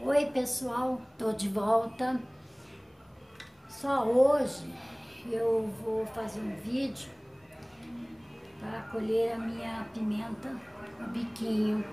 Oi pessoal, tô de volta. Só hoje eu vou fazer um vídeo para colher a minha pimenta a biquinho.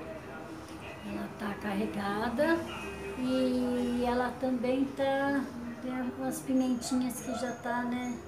Ela tá carregada e ela também tá tem umas pimentinhas que já tá, né?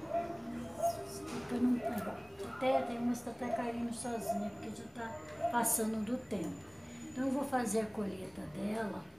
Até tem umas que tá até caindo sozinha porque já tá passando do tempo. Então eu vou fazer a colheita dela.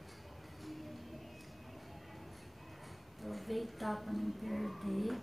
Aproveitar para não perder.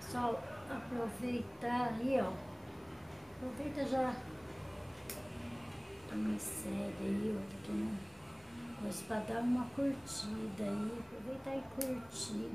Só aproveitar aí, ó. Aproveita já. Me segue aí, ó. Tá mas para dar uma curtida aí, aproveitar e curtir.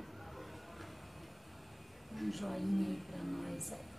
Um joinha aí para nós aí.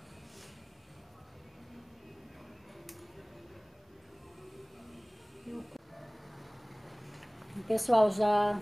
Pessoal já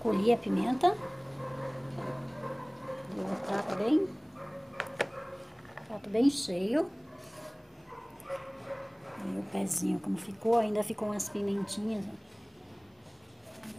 colhi a pimenta. Deu um prato bem, prato bem cheio. O pezinho como ficou, ainda ficou umas pimentinhas.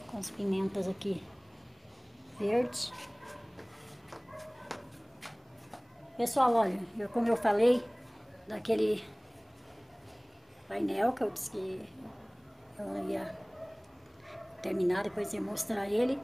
Com as pimentas aqui verdes. Pessoal, olha, eu, como eu falei, daquele painel que eu disse que eu ia terminar, depois ia mostrar ele,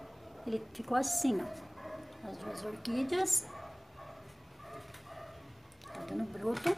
ele ficou assim, ó, as duas orquídeas, tá dando broto.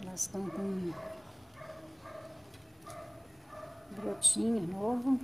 Elas estão com brotinho novo.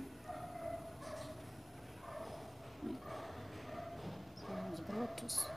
Os brotos.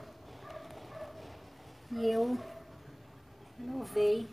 E eu inovei.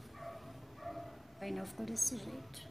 O painel ficou desse jeito.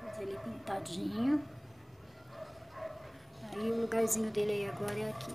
Fiz ele pintadinho. Aí o lugarzinho dele aí agora é aqui.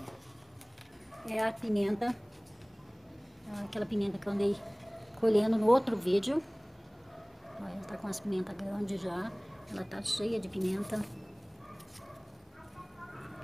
É a pimenta. Aquela pimenta que eu andei colhendo no outro vídeo. Olha, ela tá com as pimentas grandes já. Ela tá cheia de pimenta.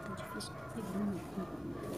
Tá difícil pegar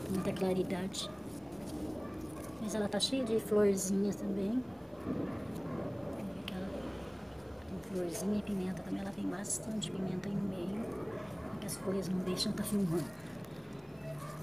muita claridade. Mas ela tá cheia de florzinhas também. Tem florzinha e pimenta também. Ela tem bastante pimenta aí no meio. Porque as folhas não deixam tá filmando.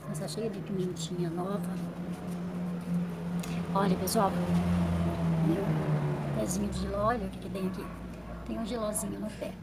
Mas tá cheia de pimentinha nova. Olha, pessoal. Meu pezinho de giló, olha o que, que tem aqui. Tem um gilózinho no pé.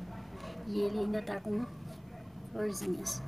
E ele ainda tá com florzinhas.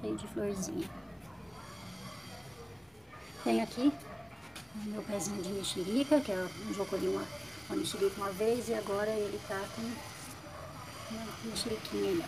Cheio de florzinha. Tem aqui o meu pezinho de mexerica, que eu já colhi uma, uma mexerica uma vez e agora ele tá com uma mexeriquinha ali,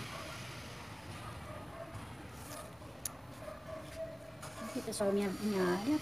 Aqui, pessoal, minha, minha área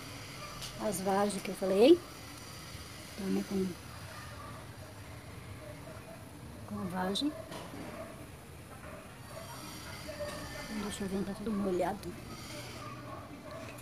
as vagens que eu falei. Também com, com a vagem. Deixa eu ver, tá tudo molhado.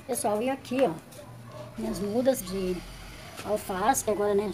Pessoal, e aqui, ó, minhas mudas de alface, que agora, né,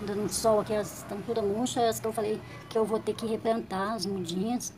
dando um sol aqui, elas estão todas murchas, que eu falei que eu vou ter que replantar as mudinhas.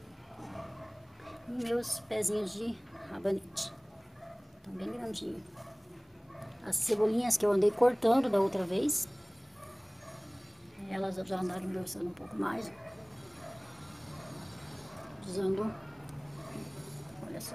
E meus pezinhos de rabanete. Estão bem grandinhos as cebolinhas que eu andei cortando da outra vez. Elas já andaram engrossando um pouco mais. Usando, olha só.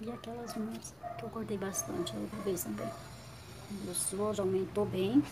E aquelas minhas que eu cortei bastante a outra vez também. Engrossou, já aumentou bem.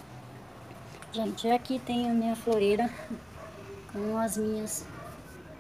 Gente, aqui tem a minha floreira com as minhas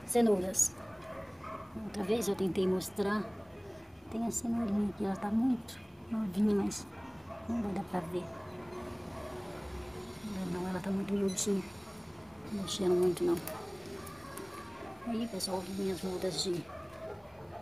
cenouras. Outra vez eu tentei mostrar tem a cenourinha aqui, ela tá muito novinha, mas não vai dar pra ver. Não, ela tá muito miudinha. Não mexendo muito não. Aí, pessoal, minhas mudas de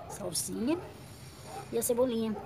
salsinha e a cebolinha.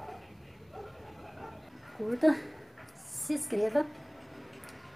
Curta, se inscreva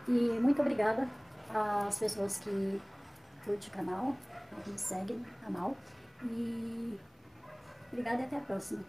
e muito obrigada às pessoas que curtem o canal, que seguem o canal. E obrigada e até a próxima.